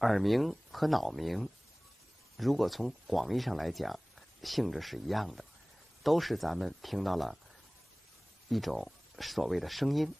耳鸣和脑鸣，如果从广义上来讲，性质是一样的，都是咱们听到了一种所谓的声音，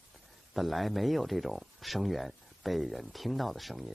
本来没有这种声源被人听到的声音，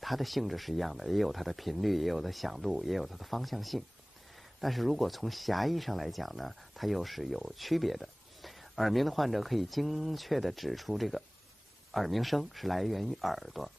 它的性质是一样的，也有它的频率，也有它的响度，也有它的方向性。但是如果从狭义上来讲呢，它又是有区别的。耳鸣的患者可以精确地指出这个耳鸣声是来源于耳朵。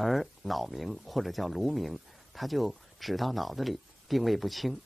而脑鸣或者叫颅鸣，它就指到脑子里，定位不清。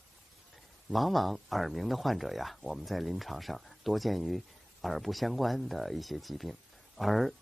往往耳鸣的患者呀，我们在临床上多见于耳部相关的一些疾病，而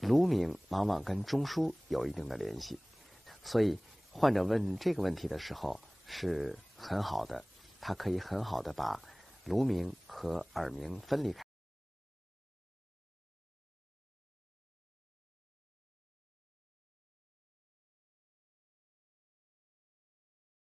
颅鸣往往跟中枢有一定的联系。所以患者问这个问题的时候是很好的，他可以很好的把颅鸣和耳鸣分离开。